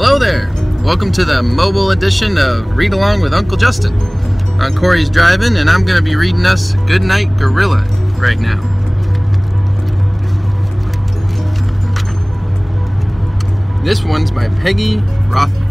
Hello there. Welcome to the mobile edition of Read Along with Uncle Justin. I'm Corey's driving and I'm going to be reading us Goodnight Gorilla right now. This one's by Peggy Rathmann.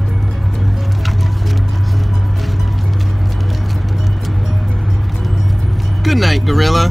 Good night, gorilla.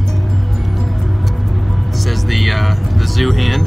Says the uh, the zoo hand.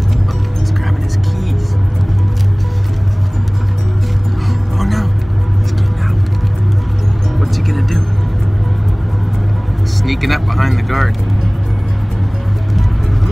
Sneaking up behind the guard.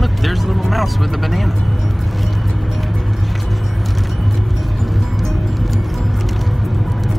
Look, there's a little mouse with a banana.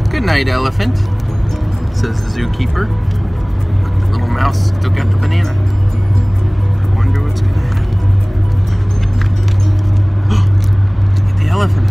Good night, elephant, says the zookeeper. The little mouse still got the banana. I wonder what's gonna happen. Get the elephant.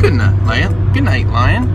Good night, lion. Good night, lion.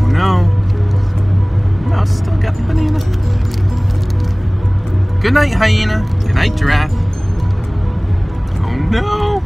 Oh no. Still got the banana. Good night, hyena. Good night, giraffe. Oh no.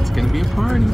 It's gonna be a party.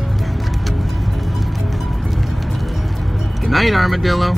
Good night, armadillo.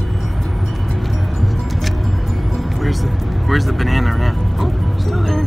Where's the Where's the banana at? Oh, still there.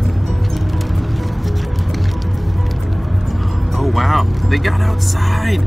Oh wow, they got outside.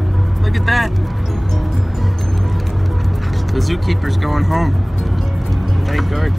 Look at that. The zookeeper's going home. Thank God.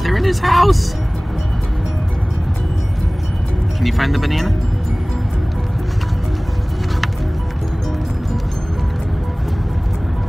They're in his house. Can you find the banana?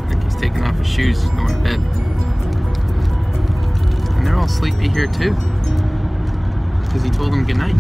I think he's taking off his shoes, He's going to bed. And they're all sleepy here too. Because he told them goodnight.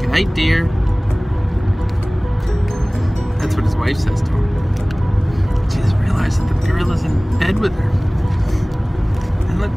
Good night, dear. Wife says to him. She doesn't realize that the gorilla's in bed with her. And look,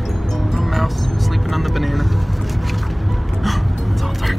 little mouse sleeping on the banana. it's all dark.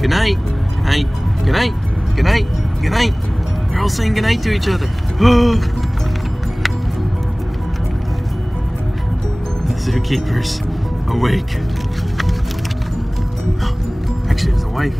Good night. Good night. Good night. Good night. Good night. They're all saying good night to each other. the zookeeper's awake. Actually, it's a wife.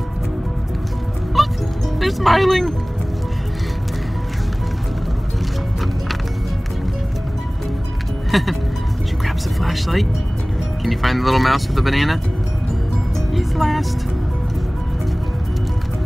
Look, they're smiling. She grabs the flashlight. Can you find the little mouse with the banana? He's last.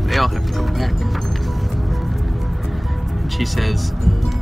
They all have to go back. And she says,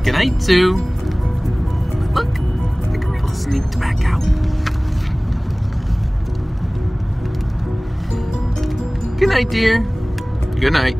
Good night, Zoo. But look, the gorilla sneaked back out. Good night, dear. Good night.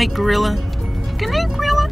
Night, gorilla. Good night, gorilla.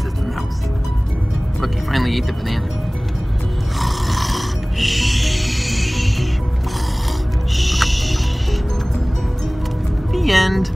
Says the mouse. Look, he finally ate the banana. The end.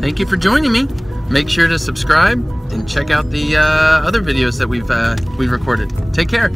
Thank you for joining me. Make sure to subscribe and check out the uh, other videos that we've uh, we've recorded. Take care.